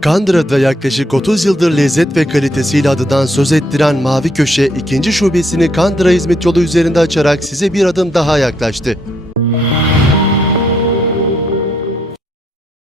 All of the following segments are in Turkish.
Kandıra'da yaklaşık 30 yıldır lezzet ve kalitesiyle adından söz ettiren Mavi Köşe ikinci şubesini Kandıra Hizmet Yolu üzerinde açarak size bir adım daha yaklaştı.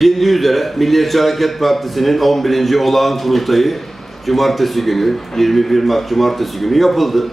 Bilindiği üzere Milliyetçi Hareket Partisi'nin 11. olağan kurultayı Cumartesi günü, 21 Mart Cumartesi günü yapıldı.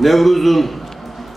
Nevruz'un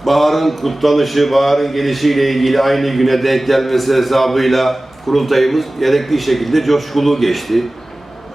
baharın kutlanışı, baharın gelişiyle ilgili aynı güne denk gelmesi hesabıyla kurultayımız gerekli şekilde coşkulu geçti.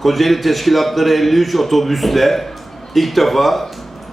Kocaeli Teşkilatları 53 otobüsle ilk defa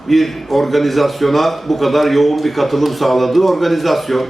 bir organizasyona bu kadar yoğun bir katılım sağladığı organizasyon.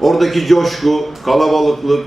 Oradaki coşku, kalabalıklık,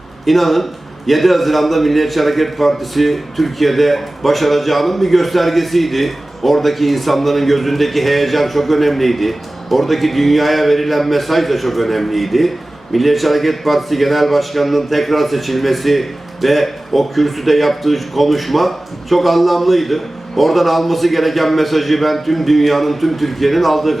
inanın 7 Haziran'da Milliyetçi Hareket Partisi Türkiye'de başaracağının bir göstergesiydi. Oradaki insanların gözündeki heyecan çok önemliydi. Oradaki dünyaya verilen mesaj da çok önemliydi. Milliyetçi Hareket Partisi Genel Başkanı'nın tekrar seçilmesi ve o kürsüde yaptığı konuşma çok anlamlıydı. Oradan alması gereken mesajı ben tüm dünyanın, tüm Türkiye'nin aldığı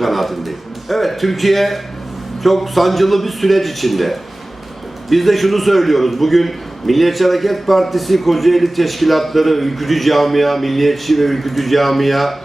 kanaatindeyim. Evet, Türkiye çok sancılı bir süreç içinde. Biz de şunu söylüyoruz. Bugün Milliyetçi Hareket Partisi, Kocaeli Teşkilatları, Ülkücü Camia, Milliyetçi ve Ülkücü Camia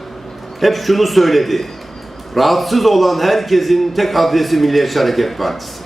hep şunu söyledi. Rahatsız olan herkesin tek adresi Milliyetçi Hareket Partisi.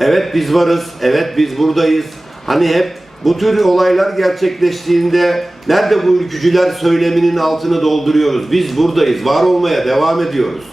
Evet biz varız, evet biz buradayız. Hani hep bu tür olaylar gerçekleştiğinde nerede bu ülkücüler söyleminin altını dolduruyoruz. Biz buradayız, var olmaya devam ediyoruz.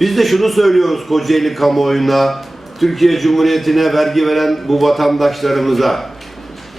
Biz de şunu söylüyoruz Kocaeli kamuoyuna, Türkiye Cumhuriyeti'ne vergi veren bu vatandaşlarımıza.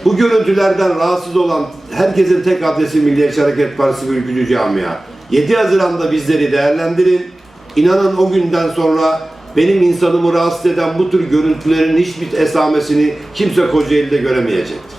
Bu görüntülerden rahatsız olan herkesin tek adresi Milliyetçi Hareket Partisi Ülkücü Camia. 7 Haziran'da bizleri değerlendirin. İnanın o günden sonra benim insanımı rahatsız eden bu tür görüntülerin hiçbir esamesini kimse Kocaeli'de göremeyecektir.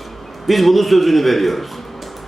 Biz bunun sözünü veriyoruz.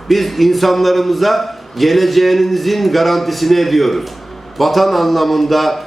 Biz insanlarımıza geleceğinizin garantisini ediyoruz. Vatan anlamında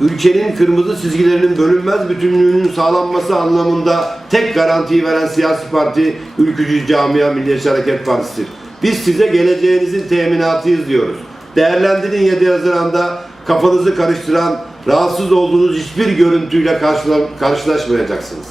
ülkenin kırmızı çizgilerinin bölünmez bütünlüğünün sağlanması anlamında tek garantiyi veren siyasi parti Ülkücü Camia Milliyetçi Hareket Partisi'dir. Biz size geleceğinizin teminatıyız diyoruz. Değerlendirin 7 Haziran'da kafanızı karıştıran, rahatsız olduğunuz hiçbir görüntüyle karşıla- karşılaşmayacaksınız.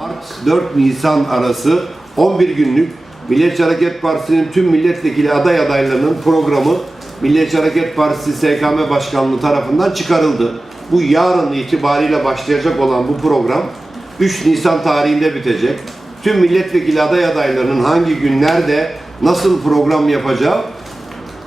Mart 4 Nisan arası 11 günlük Milliyetçi Hareket Partisi'nin tüm milletvekili aday adaylarının programı Milliyetçi Hareket Partisi SKM Başkanlığı tarafından çıkarıldı. Bu yarın itibariyle başlayacak olan bu program 3 Nisan tarihinde bitecek. Tüm milletvekili aday adaylarının hangi günlerde nasıl program yapacağı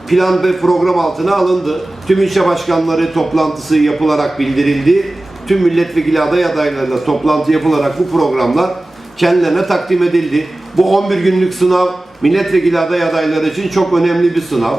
plan ve program altına alındı. Tüm ilçe başkanları toplantısı yapılarak bildirildi. Tüm milletvekili aday adaylarıyla toplantı yapılarak bu programlar kendilerine takdim edildi. Bu 11 günlük sınav milletvekili aday adayları için çok önemli bir sınav.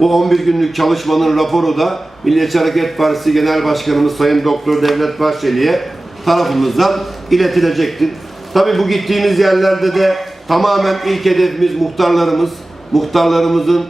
Bu 11 günlük çalışmanın raporu da Milliyetçi Hareket Partisi Genel Başkanımız Sayın Doktor Devlet Bahçeli'ye tarafımızdan iletilecektir. Tabii bu gittiğimiz yerlerde de tamamen ilk hedefimiz muhtarlarımız. Muhtarlarımızın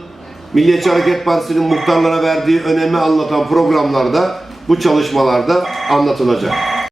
Milliyetçi Hareket Partisi'nin muhtarlara verdiği önemi anlatan programlarda bu çalışmalarda anlatılacak.